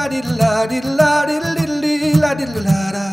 la di la di la la la la la la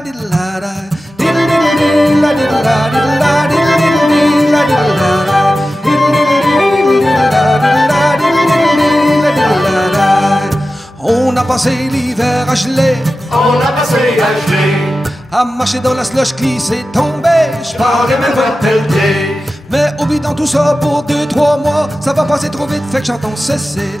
On a passé l'hiver à geler On a passé à geler à marcher dans la slush qui s'est tombée. Je par les mêmes voies pelletées. Mais au bidon tout ça pour deux, trois mois, ça va passer trop vite, fait que j'entends cesser.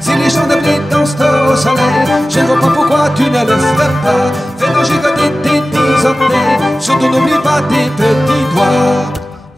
Si les gens de blé dansent au soleil, je ne vois pas pourquoi tu ne le ferais pas. Fais donc gigoter tes orteils, surtout n'oublie pas tes petits doigts.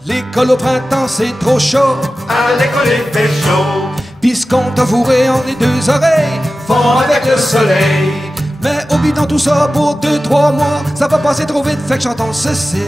L'école au printemps c'est trop chaud, À l'école il fait chaud. Puisqu'on t'a fourré en les deux oreilles. Fond avec le soleil. Mais au bidon tout ça pour deux, trois mois, ça va passer trop vite, fait que j'entends ceci.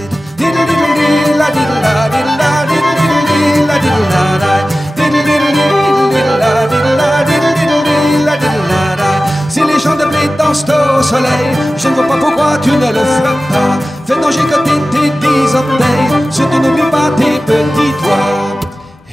Si les gens de blé dansent au soleil, je ne vois pas pourquoi tu ne le ferais pas. Fais donc gigoter tes dix orteils, surtout n'oublie pas tes petits doigts.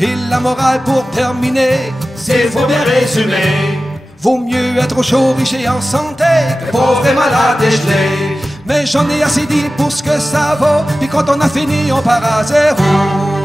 Et la morale pour terminer, S'il faut bien résumer. Vaut mieux être au chaud, riche et en santé que Pauvre et malade et gelé. Mais j'en ai assez dit pour ce que ça vaut Puis quand on a fini, on part à zéro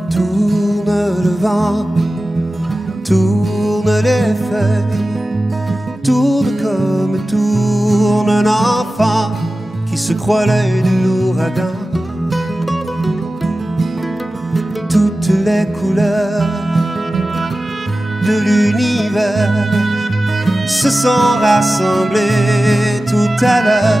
À l'heure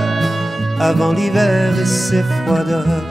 avant l'hiver et ses froideurs.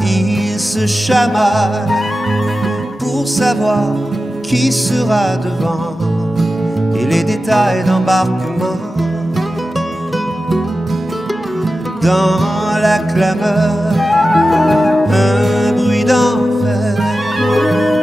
Ils se chamaillent pour savoir qui sera devant et les détails d'embarquement. Dans la clameur, un bruit d'enfer,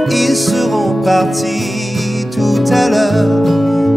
ils seront partis tout à l'heure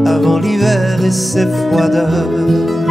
avant l'hiver et ses froideurs.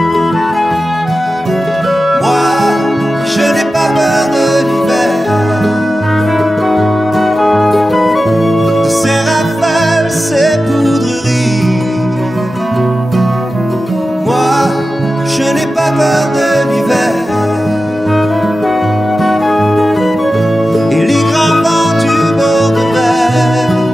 never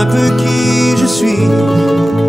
un peu qui je suis.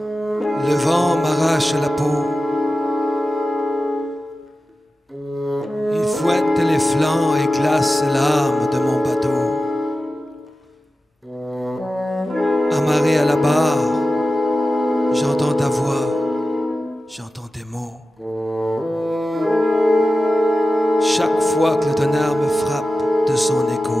Chaque fois que le tonnerre me frappe de son écho.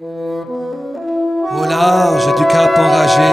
Au large du cap enragé,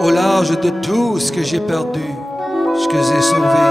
au large de tout ce que j'ai perdu, ce que j'ai sauvé.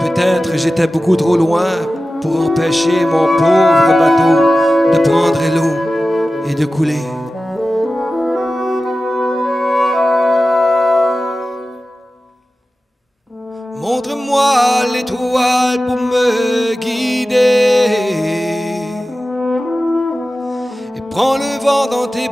Peut-être j'étais beaucoup trop loin pour empêcher mon pauvre bateau de prendre l'eau et de couler.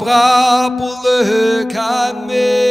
Vent dans tes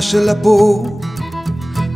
la peau,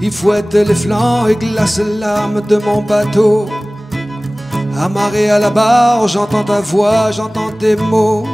il fouette les flancs et glace l'âme de mon bateau. Amarré à la barre, j'entends ta voix, j'entends tes mots.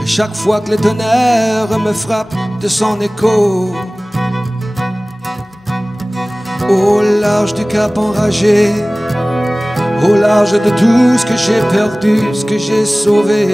Et chaque fois que les tonnerres me frappent de son écho. Au large du cap enragé, au large de tout ce que j'ai perdu, ce que j'ai sauvé.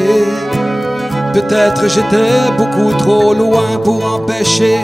Peut-être j'étais beaucoup trop loin pour empêcher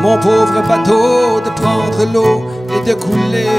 mon pauvre bateau de prendre l'eau et de couler.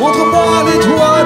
Montre-moi l'étoile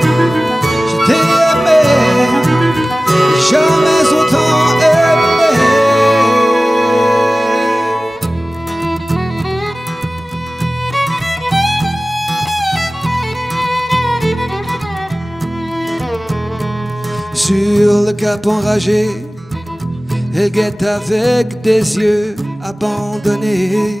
Elle guette avec des yeux abandonnés.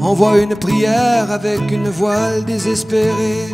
Envoie une prière avec une voile désespérée.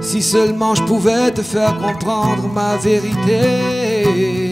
Si seulement je pouvais te faire comprendre ma vérité.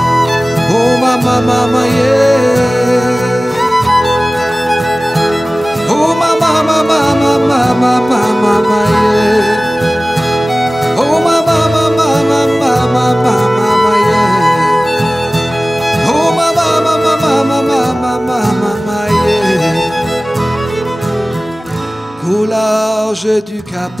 Large du cap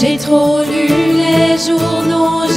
J'ai trop lu les journaux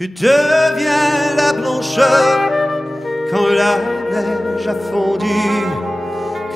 Que devient la blancheur quand la neige a fondu.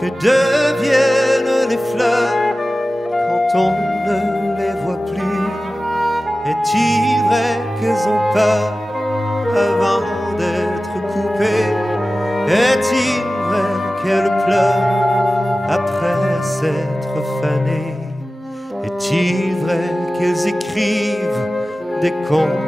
Que deviennent les fleurs quand on ne les voit plus? Est-il vrai qu'elles ont peur avant d'être coupées? Est-il vrai qu'elles pleurent après s'être fanées? Est-il vrai qu'elles écrivent des contes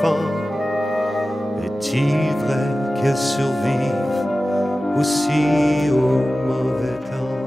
pour enfants. Est-il vrai qu'elles survivent aussi au mauvais temps?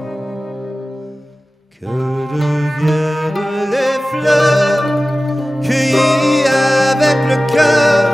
Que deviennent les fleurs cueillies avec le cœur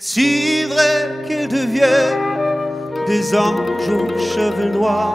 Est-il vrai qu'elles deviennent des anges aux cheveux noirs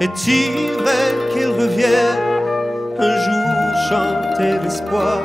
Est-il vrai qu'ils reviennent un jour chanter l'espoir?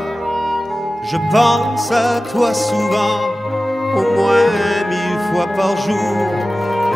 Je pense à toi souvent, au moins mille fois par jour.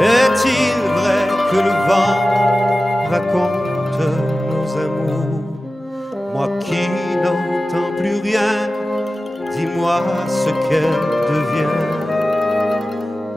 Est-il vrai que le vent raconte nos amours? Moi qui n'entends plus rien, dis-moi ce qu'elle devient.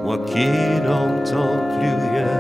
Moi qui n'entends plus rien,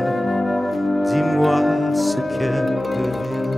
dis-moi ce qu'elle devient.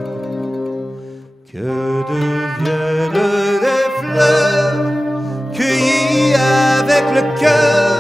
Que deviennent les fleurs cueillies avec le cœur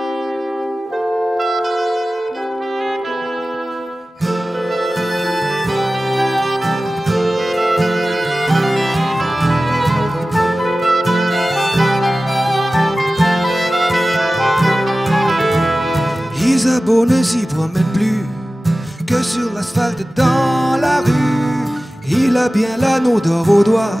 bien l'anneau d'or au doigt,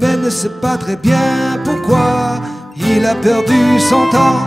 mais ne sait pas très bien pourquoi. Il a perdu son temps,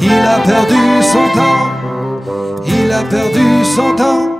il a perdu son temps, il a perdu son temps.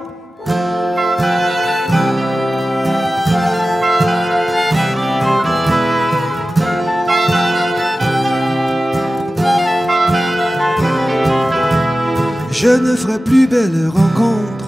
Je ne ferai plus belle rencontre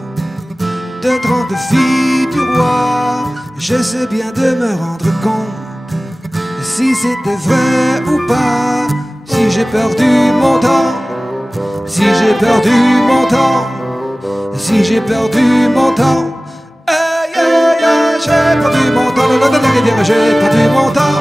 de trente filles du roi. J'essaie bien de me rendre compte si c'était vrai ou pas. Si j'ai perdu mon temps, Si j'ai perdu mon temps, si j'ai perdu mon temps, aïe aïe aïe, j'ai perdu mon temps, de la rivière, j'ai perdu mon temps.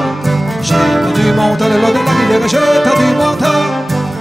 J'ai perdu mon temps, le long de la rivière, j'ai perdu mon temps.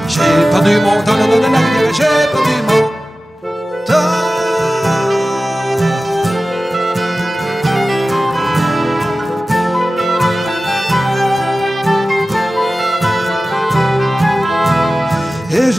J'ai perdu mon temps, le long de la rivière, j'ai perdu mon temps.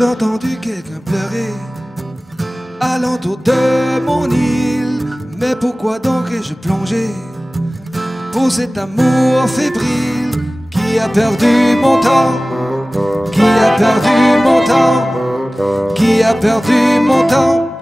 J'ai entendu quelqu'un pleurer alentour de mon île. Mais pourquoi donc ai-je plongé pour cet amour fébrile qui a perdu mon temps, qui a perdu mon temps, qui a perdu mon temps?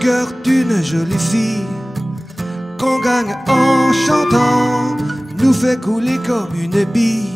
Cœur d'une jolie fille qu'on gagne en chantant nous fait couler comme une bille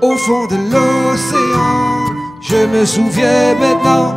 au fond de l'océan. Je me souviens maintenant,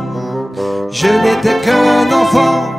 je n'étais qu'un enfant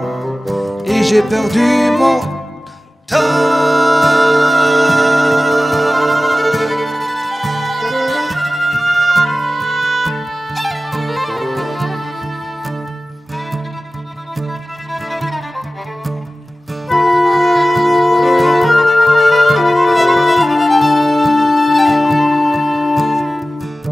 et j'ai perdu mon temps.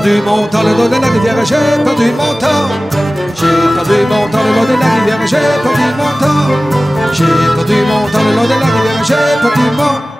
Perdu mon temps le long de la rivière, j'ai perdu mon temps. J'ai perdu mon temps le long de la rivière, j'ai perdu mon temps. J'ai perdu mon temps le long de la rivière, j'ai perdu mon Quand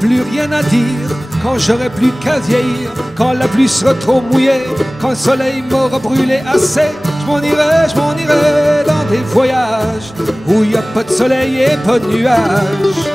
plus rien à dire, quand j'aurai plus qu'à vieillir, quand la pluie sera trop mouillée, quand le soleil m'aura brûlé assez, je m'en irai, je m'en irai dans des voyages où il n'y a pas de soleil et pas de nuages.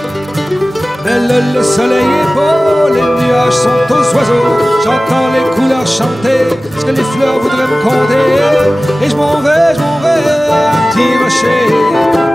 Mais le, le soleil est beau, les nuages sont aux oiseaux, j'entends les couleurs chanter, ce que les fleurs voudraient me conter, et je m'en vais, je m'en vais à petit rocher,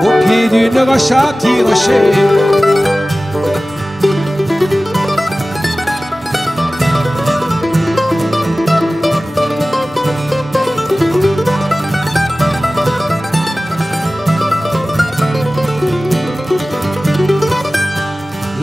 au pied d'une roche à petit rocher.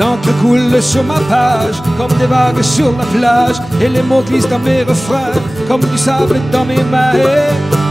L'encre coule sur ma page, comme des vagues sur la plage, et les mots glissent dans mes refrains, comme du sable dans mes mains.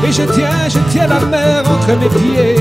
Et je tiens, je tiens la mer entre mes pieds,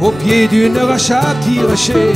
au pied d'une roche à petit rocher.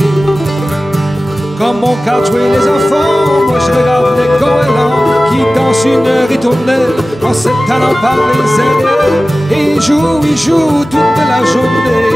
Comme mon quart jouer les enfants, moi je regarde les goélands qui dansent une ritournelle en s'étalant par les ailes. Et ils jouent, ils jouent toute la journée,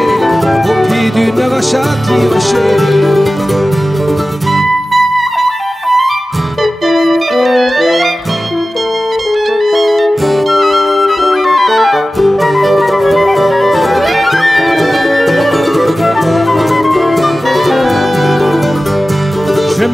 au pied d'une roche à petit rocher.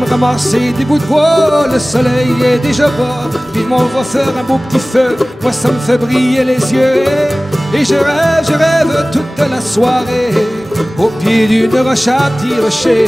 Ramasser des bouts de bois, le soleil est déjà bas. Vivement on va faire un beau petit feu, moi ça me fait briller les yeux. Et je rêve, je rêve toute la soirée, au pied d'une roche à petit rocher.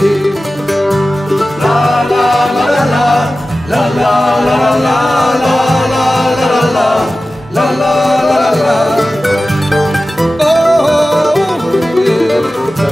Oh, oh, oh, yeah.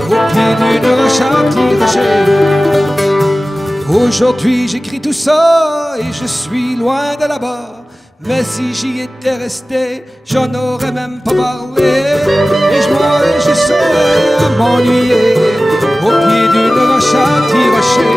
au pied d'une roche à petit rocher. Aujourd'hui j'écris tout ça et je suis loin de là-bas. Mais si j'y étais resté, j'en aurais même pas parlé. Et je m'aurais juste à m'ennuyer au pied d'une roche à rocher.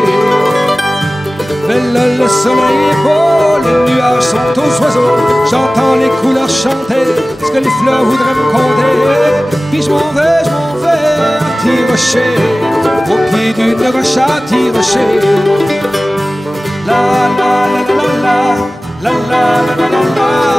Mais là, le soleil est beau, les nuages sont aux oiseaux. J'entends les couleurs chanter ce que les fleurs voudraient me conter. Puis je m'en vais, je m'en vais à rocher, Venu de gauche à Tirocher La la la la la la La la la la la la